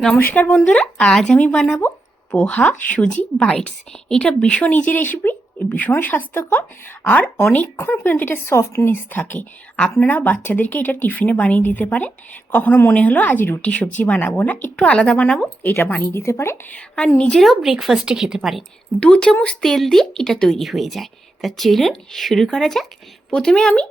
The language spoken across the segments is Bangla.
নমস্কার বন্ধুরা আজ আমি বানাবো পোহা সুজি বাইটস। এটা ভীষণ ইজি রেসিপি ভীষণ স্বাস্থ্যকর আর অনেকক্ষণ পর্যন্ত এটা সফটনেস থাকে। আপনারা বাচ্চাদেরকে এটা টিফিনে বানিয়ে দিতে পারেন। কখনো মনে হলো আজ রুটি সবজি বানাবো না, একটু আলাদা বানাবো, এটা বানিয়ে দিতে পারেন। আর নিজেরাও ব্রেকফাস্টে খেতে পারেন। দু চামচ তেল দিয়ে এটা তৈরি হয়ে যায়। তা চলুন শুরু করা যাক। প্রথমে আমি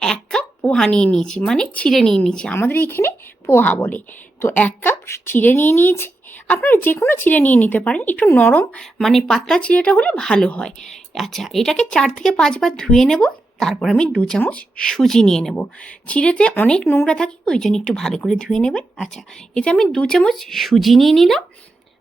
এক কাপ পোহা নিয়ে নিয়েছি মানে চিড়ে নিয়ে নিয়েছি, আমাদের এখানে পোহা বলে। তো এক কাপ চিড়ে নিয়ে নিয়েছি আপনারা যে কোনো চিড়ে নিয়ে নিতে পারেন। একটু নরম মানে পাতলা চিড়েটা হলে ভালো হয়। আচ্ছা এটাকে চার থেকে পাঁচবার ধুয়ে নেব, তারপর আমি দু চামচ সুজি নিয়ে নেব। চিড়েতে অনেক নোংরা থাকে ওই জন্য একটু ভালো করে ধুয়ে নেবেন। আচ্ছা এতে আমি দু চামচ সুজি নিয়ে নিলাম।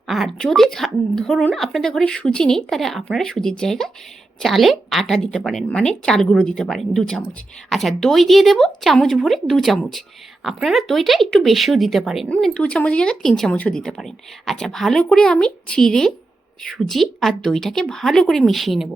আর যদি ধরুন আপনাদের ঘরে সুজি নেই, তাহলে আপনারা সুজির জায়গায় চালে আটা দিতে পারেন মানে চাল গুঁড়ো দিতে পারেন দু চামচ। আচ্ছা দই দিয়ে দেবো চামচ ভরে দু চামচ। আপনারা দইটা একটু বেশিও দিতে পারেন মানে দু চামচের জায়গায় তিন চামচও দিতে পারেন। আচ্ছা ভালো করে আমি চিড়ে, সুজি আর দইটাকে ভালো করে মিশিয়ে নেব।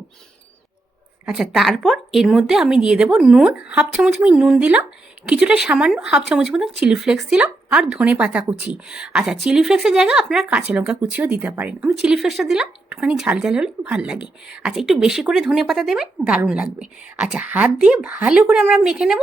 আচ্ছা তারপর এর মধ্যে আমি দিয়ে দেবো নুন, হাফ চামচ আমি নুন দিলাম, কিছুটা সামান্য হাফ চামচ মতন চিলি ফ্লেক্স দিলাম আর ধনে পাতা কুচি। আচ্ছা চিলি ফ্লেক্সের জায়গায় আপনারা কাঁচা লঙ্কা কুচিও দিতে পারেন। আমি চিলি ফ্লেক্সটা দিলাম একটুখানি ঝাল ঝাল হলে ভালো লাগে। আচ্ছা একটু বেশি করে ধনে পাতা দেবেন, দারুণ লাগবে। আচ্ছা হাত দিয়ে ভালো করে আমরা মেখে নেব।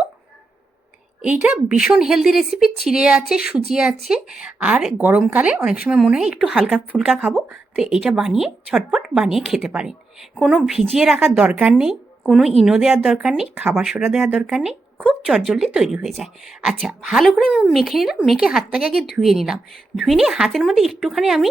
এইটা ভীষণ হেলদি রেসিপি চিড়ে আছে, সুজি আছে, আর গরমকালে অনেক সময় মনে হয় একটু হালকা ফুলকা খাব। তো এইটা বানিয়ে ছটপট বানিয়ে খেতে পারেন। কোনো ভিজিয়ে রাখার দরকার নেই। কোনো ইনো দেওয়ার দরকার নেই, খাবার সোডা দেওয়ার দরকার নেই, খুব চটজলদি তৈরি হয়ে যায়। আচ্ছা ভালো করে আমি মেখে নিলাম, মেখে হাতটাকে আগে ধুয়ে নিলাম। ধুয়ে নিয়ে হাতের মধ্যে একটুখানি আমি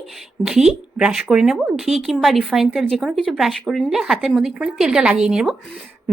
ঘি ব্রাশ করে নেব। ঘি কিংবা রিফাইন তেল যে কোনো কিছু ব্রাশ করে নিলে হাতের মধ্যে একটুখানি তেলটা লাগিয়ে নেব।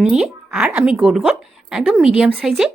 নিয়ে আর আমি গোল গোল একদম মিডিয়াম সাইজে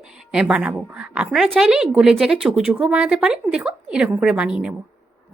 বানাবো। আপনারা চাইলে গোলের জায়গায় চুকু চুকু বানাতে পারেন। দেখুন, এরকম করে বানিয়ে নেব।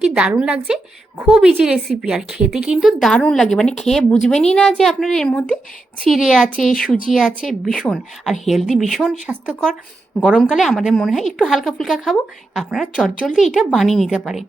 কি দারুণ লাগছে। খুব ইজি রেসিপি আর খেতে কিন্তু দারুণ লাগে। মানে খেয়ে বুঝবেনই না যে আপনার এর মধ্যে চিড়ে আছে, সুজি আছে, ভীষণ। আর হেলদি ভীষণ স্বাস্থ্যকর গরমকালে আমাদের মনে হয় একটু হালকা ফুলকা খাব। আপনারা চটজলদি এটা বানিয়ে নিতে পারেন।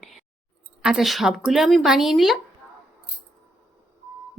আচ্ছা সবগুলো আমি বানিয়ে নিলাম।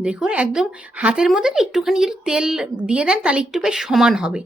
দেখুন, একদম হাতের মধ্যে না একটুখানি যদি তেল দিয়ে দেন তাহলে একটু বেশ সমান হবে।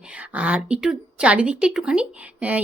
আর একটু চারিদিকটা একটুখানি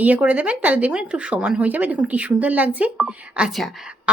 ইয়ে করে দেবেন, তাহলে দেখবেন একটু সমান হয়ে যাবে। দেখুন কি সুন্দর লাগছে। আচ্ছা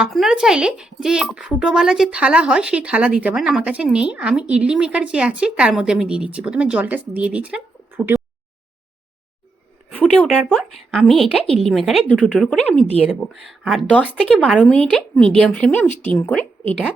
আপনারা চাইলে যে ফুটোওয়ালা যে থালা হয়, সেই থালা দিতে পারেন। আমার কাছে নেই। আমি ইডলি মেকার যে আছে, তার মধ্যে আমি দিয়ে দিচ্ছি। প্রথমে জলটা দিয়ে দিয়েছিলাম। ফুটে ওঠার পর আমি এটা ইডলি মেকারে দুটো টুকরো করে আমি দিয়ে দেবো। আর দশ থেকে বারো মিনিটে মিডিয়াম ফ্লেমে আমি স্টিম করে এটা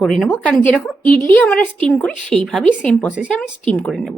করে নেব। কারণ যেরকম ইডলি আমরা স্টিম করি, সেইভাবেই সেম প্রসেসে আমি স্টিম করে নেব।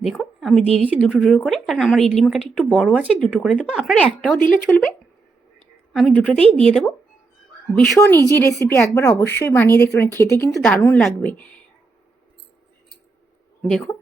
দেখুন, আমি দিয়ে দিচ্ছি দুটো টুকরো করে। কারণ আমার ইডলি মেকারটা একটু বড় আছে, দুটো করে দেবো। আপনারা একটাও দিলে চলবে। আমি দুটোতেই দিয়ে দেবো। ভীষণ ইজি রেসিপি একবার অবশ্যই বানিয়ে দেখতে পারেন। খেতে কিন্তু দারুণ লাগবে। দেখুন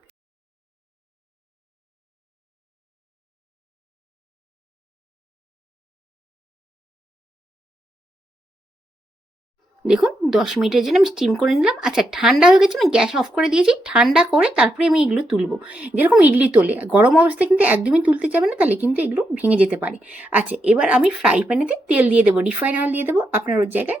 দেখুন, দশ মিনিটের জন্য আমি স্টিম করে নিলাম। আচ্ছা ঠান্ডা হয়ে গেছে, আমি গ্যাস অফ করে দিয়েছি। ঠান্ডা করে তারপরে আমি এগুলো তুলবো। যেরকম ইডলি তোলে। গরম অবস্থায় কিন্তু একদমই তুলতে যাবে না, তাহলে কিন্তু এগুলো ভেঙে যেতে পারে। আচ্ছা এবার আমি ফ্রাই প্যানেতে তেল দিয়ে দেবো রিফাইন অয়েল দিয়ে দেবো। আপনার ওর জায়গায়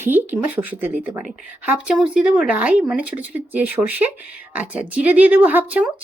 ঘি কিংবা সর্ষের তেল দিতে পারেন। হাফ চামচ দিয়ে দেবো রাই মানে ছোটো ছোটো যে সর্ষে। আচ্ছা জিরে দিয়ে দেবো হাফ চামচ।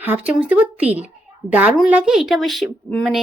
হাফ চামচ দেবো তিল। দারুণ লাগে, এটা বেশ মানে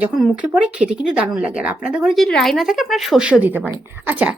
যখন মুখে পড়ে খেতে কিন্তু দারুণ লাগে। আর আপনাদের ঘরে যদি রায় না থাকে, আপনারা সর্ষেও দিতে পারেন। আচ্ছা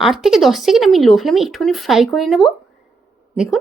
আট থেকে দশ সেকেন্ড আমি লো ফ্লেমে একটুখানি ফ্রাই করে নেব। দেখুন।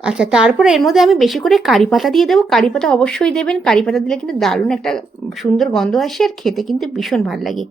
আচ্ছা তারপরে এর মধ্যে আমি বেশি করে কারি পাতা দিয়ে দেবো। কারি পাতা অবশ্যই দেবেন। কারি পাতা দিলে কিন্তু দারুণ একটা সুন্দর গন্ধ আসে আর খেতে কিন্তু ভীষণ ভালো লাগে।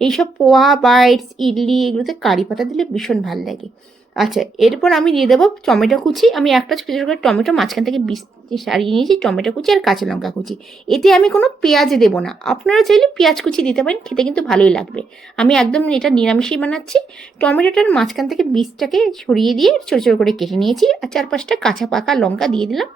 এইসব পোয়া, বাইটস, ইডলি, এগুলোতে কারি পাতা দিলে ভীষণ ভালো লাগে। আচ্ছা এরপর আমি দিয়ে দেবো টমেটো কুচি। আমি একটা ছোটো ছোটো করে টমেটো, মাঝখান থেকে বিষ সারিয়ে নিয়েছি, টমেটো কুচি আর কাঁচা লঙ্কা কুচি। এতে আমি কোনো পেঁয়াজ দেবো না। আপনারা চাইলে পেঁয়াজ কুচি দিতে পারেন, খেতে কিন্তু ভালোই লাগবে। আমি একদম এটা নিরামিষই বানাচ্ছি। টমেটোটার মাঝখান থেকে বীজটাকে ছড়িয়ে দিয়ে ছোটো ছোটো করে কেটে নিয়েছি আর চার পাঁচটা কাঁচা পাকা লঙ্কা দিয়ে দিলাম।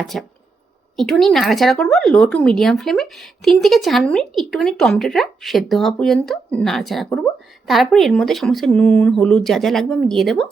আচ্ছা একটুখানি নাড়াচাড়া করব, লো টু মিডিয়াম ফ্লেমে। তিন থেকে চার মিনিট একটুখানি টমেটোটা সেদ্ধ হওয়া পর্যন্ত নাড়াচাড়া করব। তারপর এর মধ্যে সমস্ত নুন, হলুদ যা যা লাগবে আমি দিয়ে দেবো।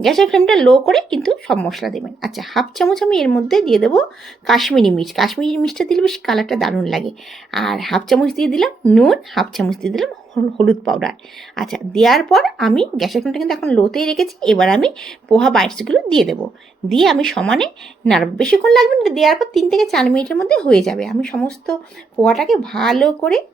গ্যাসের ফ্লেমটা লো করে কিন্তু সব মশলা দেবেন। আচ্ছা হাফ চামচ আমি এর মধ্যে দিয়ে দেবো কাশ্মীরি মির্চ। কাশ্মীরি মির্চটা দিলে বেশ কালারটা দারুণ লাগে। আর হাফ চামচ দিয়ে দিলাম নুন, হাফ চামচ দিয়ে দিলাম হল- হলুদ পাউডার আচ্ছা দেওয়ার পর আমি গ্যাসের ফ্লেমটা কিন্তু এখন লোতেই রেখেছি। এবার আমি পোহা বাইটসগুলো দিয়ে দেবো। দিয়ে আমি সমানে নাড়ব বেশিক্ষণ লাগবে না, দেওয়ার পর তিন থেকে চার মিনিটের মধ্যে হয়ে যাবে। আমি সমস্ত পোহাটাকে ভালো করে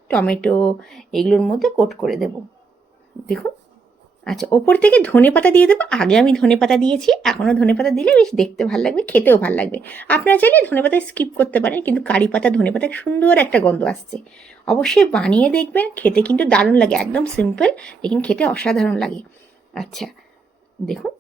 টমেটো এগুলোর মধ্যে কোট করে দেবো। দেখুন আচ্ছা ওপর থেকে ধনে পাতা দিয়ে দেবো। আগে আমি ধনে পাতা দিয়েছি, এখনও ধনে পাতা দিলে বেশ দেখতে ভালো লাগবে, খেতেও ভালো লাগবে। আপনারা চাইলে ধনে পাতা স্কিপ করতে পারেন, কিন্তু কারি পাতা, ধনে পাতা সুন্দর একটা গন্ধ আসছে। অবশ্যই বানিয়ে দেখবেন, খেতে কিন্তু দারুণ লাগে, একদম সিম্পল লেকিন খেতে অসাধারণ লাগে। আচ্ছা দেখুন।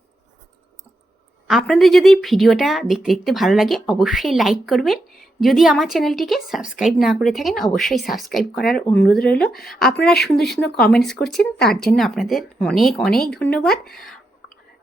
আপনাদের যদি ভিডিওটা দেখতে দেখতে ভালো লাগে, অবশ্যই লাইক করবেন। যদি আমার চ্যানেলটিকে সাবস্ক্রাইব না করে থাকেন, অবশ্যই সাবস্ক্রাইব করার অনুরোধ রইল। আপনারা সুন্দর সুন্দর কমেন্টস করছেন, তার জন্য আপনাদের অনেক অনেক ধন্যবাদ।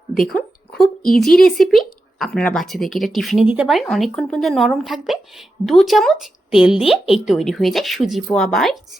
দেখুন, খুব ইজি রেসিপি আপনারা বাচ্চাদেরকে এটা টিফিনে দিতে পারেন। অনেকক্ষণ পর্যন্ত নরম থাকবে। দু চামচ তেল দিয়ে এই তৈরি হয়ে যায় সুজি পোয়া বাইটস।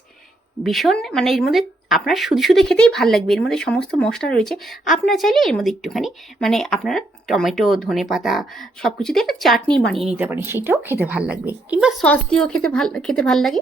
ভীষণ মানে এর মধ্যে আপনার শুধু শুধু খেতেই ভালো লাগবে। এর মধ্যে সমস্ত মশলা রয়েছে। আপনারা চাইলে এর মধ্যে একটুখানি মানে আপনারা টমেটো, ধনে পাতা সব কিছু দিয়ে একটা চাটনি বানিয়ে নিতে পারেন। সেটাও খেতে ভালো লাগবে। কিংবা সস দিয়েও খেতে ভালো খেতে ভালো লাগে।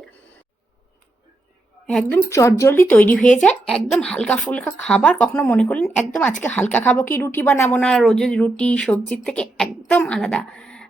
একদম চটজলদি তৈরি হয়ে যায়। একদম হালকা ফুলকা খাবার কখনো মনে করলেন, একদম আজকে হালকা খাব কি রুটি বানাবো না রোজ রুটি, সবজির থেকে একদম আলাদা।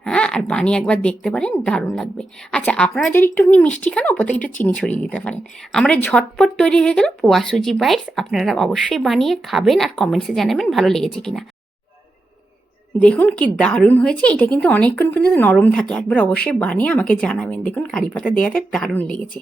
হ্যাঁ আর বানিয়ে একবার দেখতে পারেন, দারুণ লাগবে। আচ্ছা আপনারা যদি একটুখানি মিষ্টি খান, ওপর থেকে একটু চিনি ছড়িয়ে দিতে পারেন। আমরা ঝটপট তৈরি হয়ে গেল পোয়া সুজি বাইটস। আপনারা অবশ্যই বানিয়ে খাবেন আর কমেন্টসে জানাবেন ভালো লেগেছে কিনা। দেখুন কি দারুণ হয়েছে, এটা কিন্তু অনেকক্ষণ পর্যন্ত নরম থাকে। একবার অবশ্যই বানিয়ে আমাকে জানাবেন। দেখুন, কারি পাতা দেওয়াতে দারুণ লেগেছে।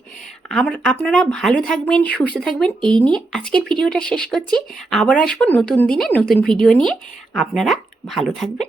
আমার, আপনারা ভালো থাকবেন, সুস্থ থাকবেন, এই নিয়ে আজকের ভিডিওটা শেষ করছি। আবার আসব নতুন দিনে নতুন ভিডিও নিয়ে। আপনারা ভালো থাকবেন।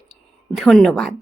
ধন্যবাদ।